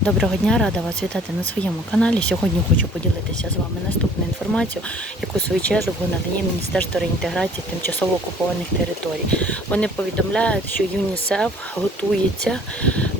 Доброго дня, рада вас вітати на своєму каналі. Сьогодні хочу поділитися з вами наступною інформацією, яку в свою чергу надає Міністерство реінтеграції тимчасово окупованих територій. Вони повідомляють, що ЮНІСЕФ готується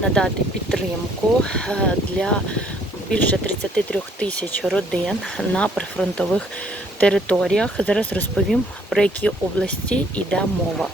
надати підтримку е, для більше 33 тисяч родин на прифронтових територіях. Зараз розповім про які області йде мова.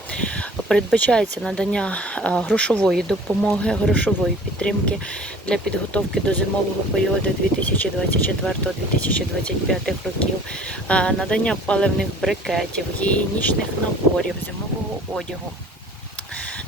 Передбачається надання е, грошової допомоги, грошової підтримки для підготовки до зимового періоду 2024-2025 років, е, надання паливних брикетів, гігієнічних наборів, зимового одягу.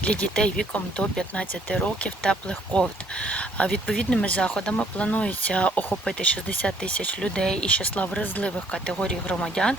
Для дітей віком до 15 років теплих ковд. Відповідними заходами планується охопити 60 тисяч людей із числа вразливих категорій громадян,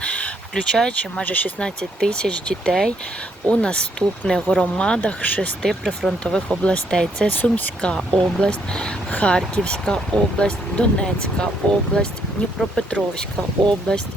включаючи майже 16 тисяч дітей у наступних громадах шести прифронтових областей. Це Сумська область, Харківська область, Донецька область, Дніпропетровська область.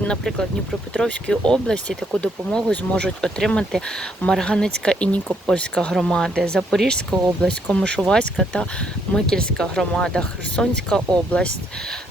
Наприклад, в Дніпропетровській області таку допомогу зможуть отримати Марганецька і Нікопольська громади, Запорізька область, Комишувацька та Микільська громада, Херсонська область,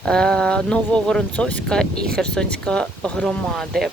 е, Нововоронцовська і Херсонська громади.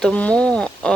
Тому е,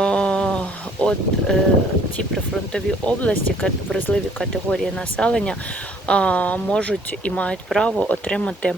от е, ці прифронтові області, вразливі категорії населення е, можуть і мають право отримати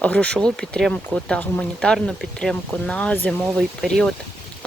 грошову підтримку та гуманітарну підтримку на зимовий період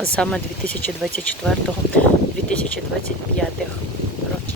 саме 2024-2025